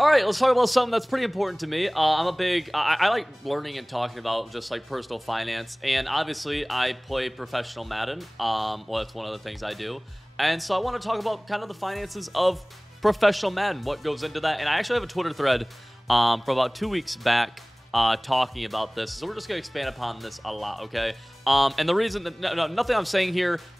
All right, let's talk about something that's pretty important to me. Uh, I'm a big, I, I, like learning and talking about just like personal finance. And obviously, I play professional Madden. Um, well, that's one of the things I do. And so I want to talk about kind of the finances of professional Madden, what goes into that. And I actually have a Twitter thread um, for about two weeks back uh, talking about this. So we're just going to expand upon this a lot, okay? Um, and the reason that no, no, nothing I'm saying here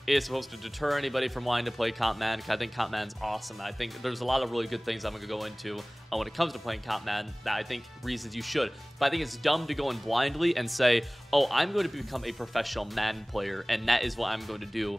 is supposed to deter anybody from wanting to play Comp Madden. I think Comp Man's awesome. I think there's a lot of really good things I'm going to go into uh, when it comes to playing Comp Man that I think reasons you should. But I think it's dumb to go in blindly and say, oh, I'm going to become a professional Madden player, and that is what I'm going to do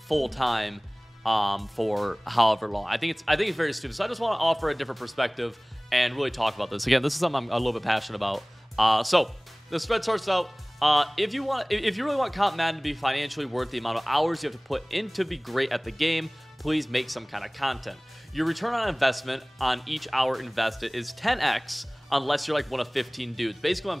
full time um, for however long. I think it's I think it's very stupid. So I just want to offer a different perspective and really talk about this. Again, this is something I'm a little bit passionate about. Uh, so the spread starts out. Uh, if you want, if you really want Comp Madden to be financially worth the amount of hours you have to put in to be great at the game, please make some kind of content. Your return on investment on each hour invested is 10x unless you're like one of 15 dudes. Basically, what I'm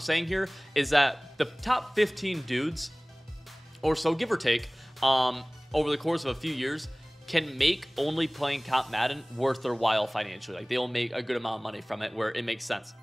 saying here is that the top 15 dudes, or so give or take, um, over the course of a few years, can make only playing Comp Madden worth their while financially. Like they'll make a good amount of money from it where it makes sense.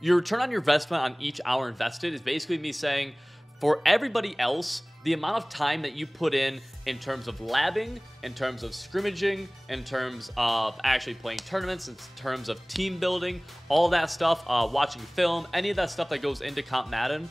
Your return on your investment on each hour invested is basically me saying for everybody else, the amount of time that you put in in terms of labbing, in terms of scrimmaging, in terms of actually playing tournaments, in terms of team building, all that stuff, uh, watching film, any of that stuff that goes into Comp Madden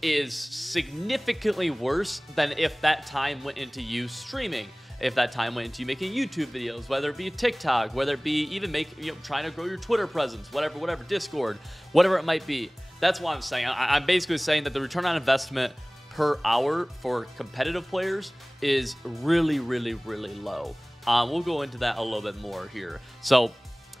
is significantly worse than if that time went into you streaming if that time went into you making YouTube videos, whether it be TikTok, whether it be even make you know trying to grow your Twitter presence, whatever, whatever, Discord, whatever it might be. That's what I'm saying. I, I'm basically saying that the return on investment per hour for competitive players is really, really, really low. Um, we'll go into that a little bit more here. So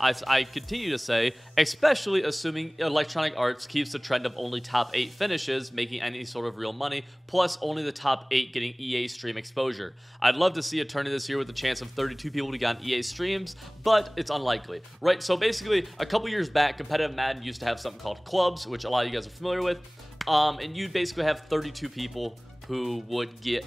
I, I continue to say, especially assuming Electronic Arts keeps the trend of only top 8 finishes making any sort of real money, plus only the top 8 getting EA stream exposure. I'd love to see a tourney this year with a chance of 32 people to get on EA streams, but it's unlikely, right? So basically, a couple years back, competitive Madden used to have something called clubs, which a lot of you guys are familiar with, um, and you'd basically have 32 people who would get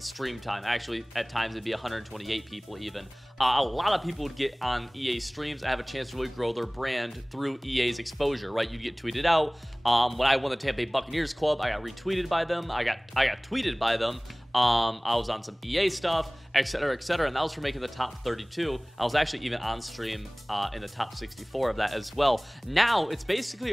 stream time. Actually, at times it'd be 128 people even. Uh, a lot of people would get on EA streams and have a chance to really grow their brand through EA's exposure, right? You'd get tweeted out. Um, when I won the Tampa Bay Buccaneers Club, I got retweeted by them. I got I got tweeted by them. Um, I was on some EA stuff, etc., etc., and that was for making the top 32. I was actually even on stream uh, in the top 64 of that as well. Now it's basically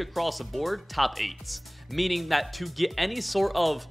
across the board top eights, meaning that to get any sort of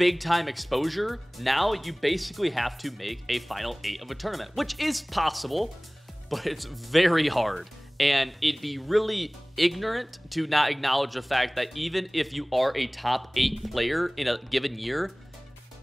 big time exposure, now you basically have to make a final eight of a tournament, which is possible, but it's very hard. And it'd be really ignorant to not acknowledge the fact that even if you are a top eight player in a given year,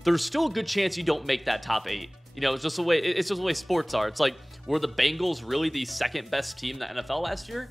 there's still a good chance you don't make that top eight. You know, it's just the way it's just the way sports are. It's like were the Bengals really the second best team in the NFL last year?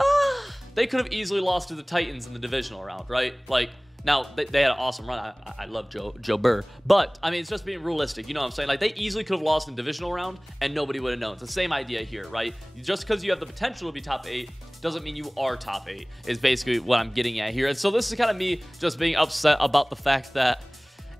Ah, they could have easily lost to the Titans in the divisional round, right? Like now they, they, had an awesome run. I, I, love Joe Joe Burrow, but I mean it's just being realistic. You know what I'm saying? Like they easily could have lost in divisional round and nobody would have known. It's the same idea here, right? Just because you have the potential to be top eight doesn't mean you are top eight. Is basically what I'm getting at here. And so this is kind of me just being upset about the fact that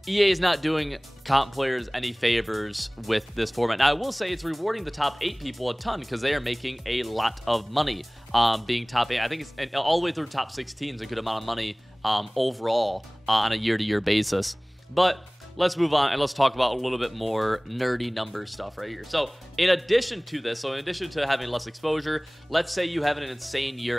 EA is not doing comp players any favors with this format. Now, I will say it's rewarding the top eight people a ton because they are making a lot of money um, being top eight. I think it's all the way through top 16 is a good amount of money um, overall uh, on a year-to-year basis. But let's move on and let's talk about a little bit more nerdy number stuff right here. So in addition to this, so in addition to having less exposure, let's say you have an insane year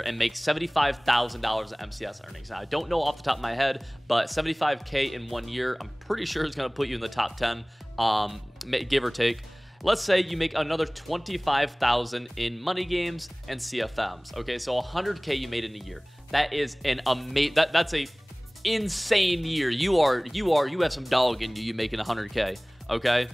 and make $75,000 in MCS earnings. Now, I don't know off the top of my head, but 75K in one year, I'm pretty sure is going to put you in the top 10, um, give or take. Let's say you make another 25,000 in money games and CFMs. Okay, so 100K you made in a year. That is an amazing. That that's a insane year. You are you are you have some dog in you. You making 100k. Okay.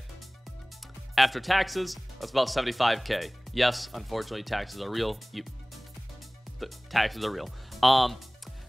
After taxes, that's about 75k. Yes, unfortunately, taxes are real. You, the taxes are real. Um,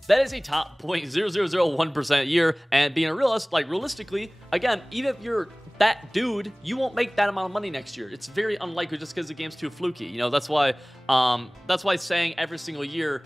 that is a top 0.0001% a year. And being a realist, like realistically, again, even if you're that dude, you won't make that amount of money next year. It's very unlikely just because the game's too fluky. You know, that's why um, that's why saying every single year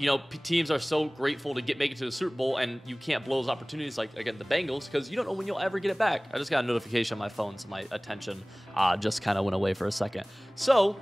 you know, teams are so grateful to get make it to the Super Bowl, and you can't blow those opportunities like again the Bengals because you don't know when you'll ever get it back. I just got a notification on my phone, so my attention uh, just kind of went away for a second. So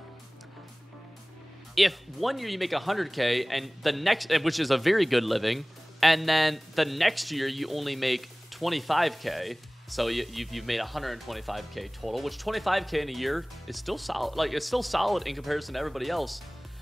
if one year you make 100k and the next, which is a very good living, and then the next year you only make 25k, so you, you've, you've made 125k total, which 25k in a year is still solid. Like it's still solid in comparison to everybody else.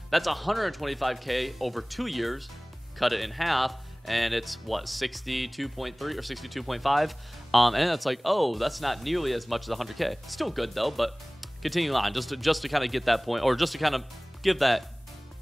That's 125k over two years. Cut it in half, and it's what 62.3 or 62.5. Um, and it's like, oh, that's not nearly as much as 100k. Still good though, but continue on just to just to kind of get that point, or just to kind of give that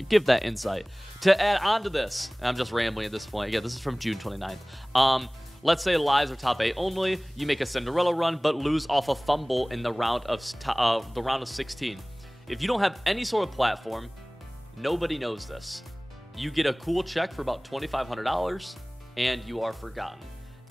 give that insight. To add on to this, I'm just rambling at this point. Again, this is from June 29th. Um, let's say lives are top eight only. You make a Cinderella run, but lose off a fumble in the round of uh, the round of 16. If you don't have any sort of platform, nobody knows this. You get a cool check for about $2,500, and you are forgotten.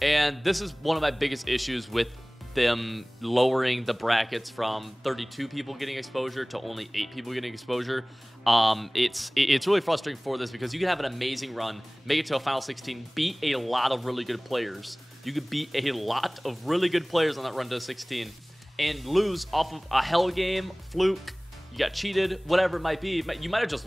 And this is one of my biggest issues with them lowering the brackets from 32 people getting exposure to only eight people getting exposure. Um, it's it's really frustrating for this because you can have an amazing run, make it to a final 16, beat a lot of really good players. You could beat a lot of really good players on that run to 16 and lose off of a hell game, fluke, you got cheated, whatever it might be. You might have just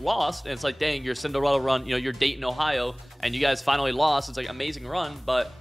lost, and it's like, dang, your Cinderella run, you know, you're Dayton, Ohio, and you guys finally lost. It's like amazing run, but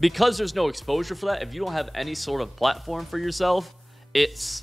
because there's no exposure for that, if you don't have any sort of platform for yourself, it's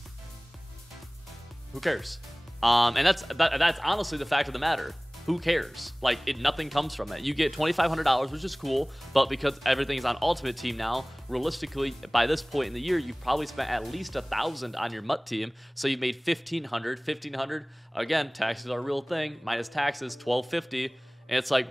who cares? Um, and that's that, that's honestly the fact of the matter. Who cares? Like it, nothing comes from it. You get twenty five hundred dollars, which is cool, but because everything's on Ultimate Team now, realistically, by this point in the year, you've probably spent at least a thousand on your MUT team. So you've made fifteen hundred. Fifteen hundred. Again, taxes are a real thing. Minus taxes, twelve fifty, and it's like,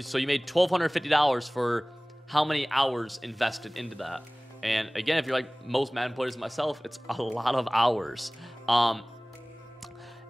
so you made twelve hundred fifty dollars for how many hours invested into that. And again, if you're like most Madden players myself, it's a lot of hours. Um,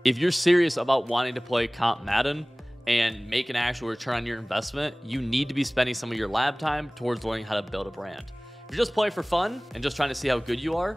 if you're serious about wanting to play comp Madden and make an actual return on your investment, you need to be spending some of your lab time towards learning how to build a brand. If you're just playing for fun and just trying to see how good you are,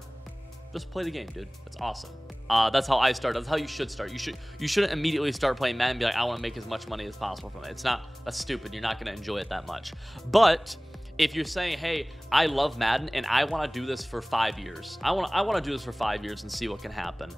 just play the game, dude. That's awesome. Uh, that's how I start. That's how you should start. You should you shouldn't immediately start playing Madden and be like, I want to make as much money as possible from it. It's not that's stupid. You're not to enjoy it that much. But if you're saying, hey, I love Madden and I want to do this for five years, I want I want to do this for five years and see what can happen.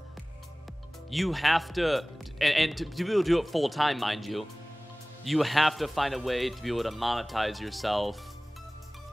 You have to, and, and to, to be able to do it full time, mind you, you have to find a way to be able to monetize yourself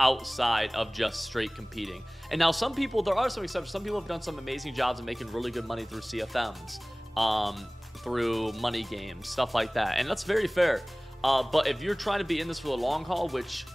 outside of just straight competing. And now some people, there are some exceptions. Some people have done some amazing jobs of making really good money through CFMs, um, through money games, stuff like that. And that's very fair. Uh, but if you're trying to be in this for the long haul, which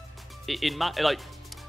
in my like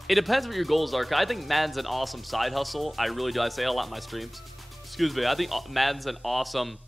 it depends what your goals are. I think Madden's an awesome side hustle. I really do. I say a lot in my streams. Excuse me. I think Madden's an awesome,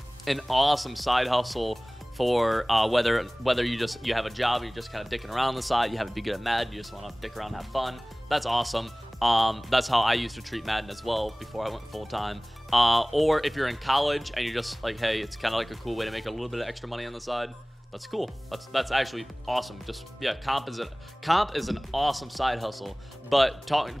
an awesome side hustle for uh, whether whether you just you have a job, you're just kind of dicking around on the side, you have to be good at Madden, you just want to dick around, have fun. That's awesome. Um, that's how I used to treat Madden as well before I went full time. Uh, or if you're in college and you're just like, hey, it's kind of like a cool way to make a little bit of extra money on the side. That's cool. That's that's actually awesome. Just yeah, comp is a comp is an awesome side hustle. But talking to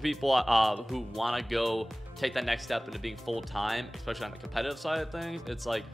people uh, who want to go take that next step into being full time, especially on the competitive side of things, it's like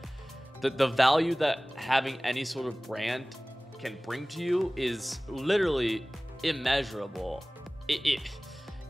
the the value that having any sort of brand can bring to you is literally immeasurable. It, it,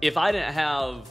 if I didn't have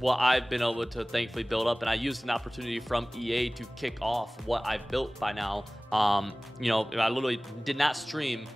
what I've been able to thankfully build up, and I used an opportunity from EA to kick off what I've built by now. Um, you know, I literally did not stream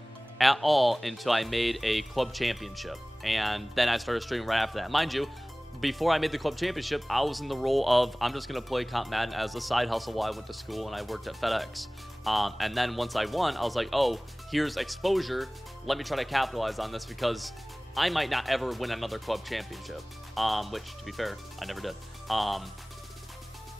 at all until I made a club championship, and then I started streaming right after that. Mind you, before I made the club championship, I was in the role of I'm just gonna play Comp Madden as a side hustle while I went to school and I worked at FedEx. Um, and then once I won, I was like, oh, here's exposure. Let me try to capitalize on this because I might not ever win another club championship. Um, which, to be fair, I never did. Um,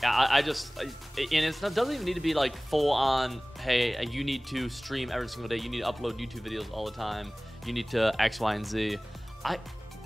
I, I just, I, and it doesn't even need to be like full on. Hey, you need to stream every single day. You need to upload YouTube videos all the time. You need to X, Y, and Z. I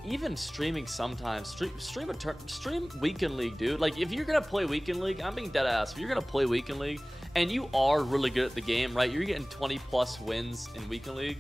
even streaming sometimes stream stream a turn stream weekend league dude like if you're gonna play weekend league i'm being dead ass if you're gonna play weekend league and you are really good at the game right you're getting 20 plus wins in weekend league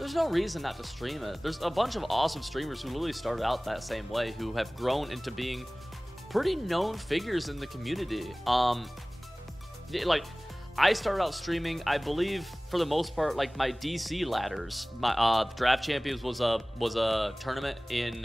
there's no reason not to stream it. There's a bunch of awesome streamers who literally started out that same way, who have grown into being pretty known figures in the community. Um, like I started out streaming, I believe, for the most part, like my DC ladders. My uh, draft champions was a was a tournament in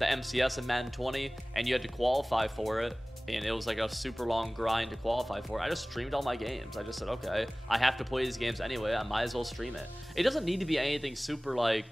the MCS in Madden 20, and you had to qualify for it. And it was like a super long grind to qualify for. I just streamed all my games. I just said, okay, I have to play these games anyway. I might as well stream it. It doesn't need to be anything super like,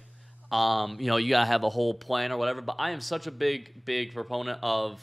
um, you know, you gotta have a whole plan or whatever. But I am such a big, big proponent of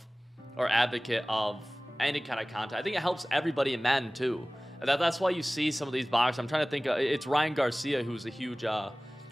or advocate of any kind of content. I think it helps everybody in Madden too. That, that's why you see some of these boxers. I'm trying to think. Uh, it's Ryan Garcia who's a huge, uh,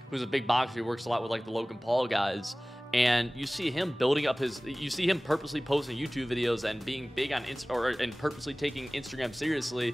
who's a big boxer. He works a lot with like the Logan Paul guys and you see him building up his you see him purposely posting youtube videos and being big on Inst- or and purposely taking instagram seriously.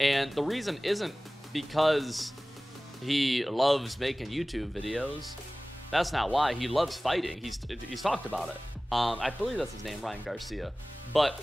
And the reason isn't because he loves making youtube videos. That's not why. He loves fighting. He's he's talked about it. Um, i believe that's his name ryan garcia. But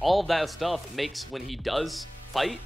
all of that stuff makes when he does fight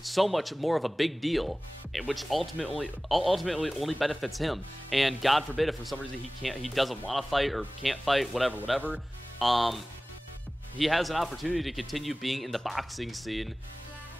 so much more of a big deal, which ultimately ultimately only benefits him. And God forbid if for some reason he can't, he doesn't want to fight or can't fight, whatever, whatever. Um, he has an opportunity to continue being in the boxing scene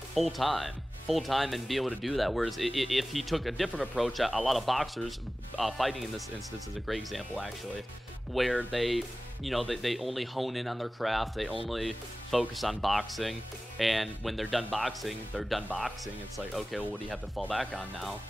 full time, full time, and be able to do that. Whereas if he took a different approach, a lot of boxers uh, fighting in this instance is a great example actually, where they you know, they, they only hone in on their craft. They only focus on boxing. And when they're done boxing, they're done boxing. It's like, okay, well, what do you have to fall back on now?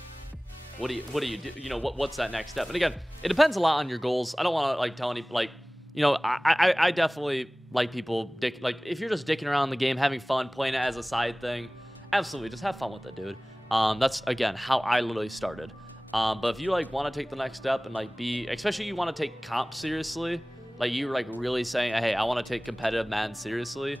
What do you, what do you do? You know, what, what's that next step? And again, it depends a lot on your goals. I don't want to like tell any, like, you know, I, I, I definitely like people, dick, like, if you're just dicking around the game, having fun, playing it as a side thing, absolutely, just have fun with it, dude. Um, that's, again, how I literally started. Um, but if you like want to take the next step and like be, especially you want to take comp seriously, like you were like really saying, hey, I want to take competitive Madden seriously.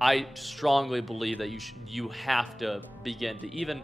I strongly believe that you should, you have to begin to even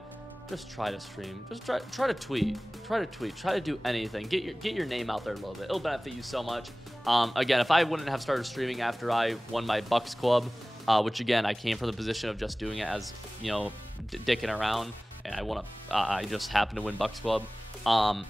just try to stream. Just try try to tweet. Try to tweet. Try to do anything. Get your get your name out there a little bit. It'll benefit you so much. Um, again, if I wouldn't have started streaming after I won my Bucks Club, uh, which again I came from the position of just doing it as you know dicking around, and I want to. Uh, I just happened to win Bucks Club. Um,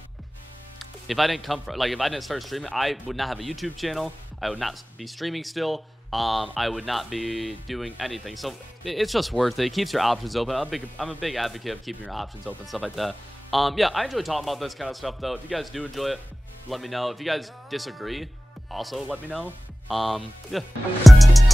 if I didn't come from, like, if I didn't start streaming, I would not have a YouTube channel. I would not be streaming still. Um, I would not be doing anything. So it's just worth it. It keeps your options open. I'm a big, I'm a big advocate of keeping your options open, stuff like that. Um, yeah, I enjoy talking about this kind of stuff, though. If you guys do enjoy it, let me know. If you guys disagree, also let me know. Um, yeah.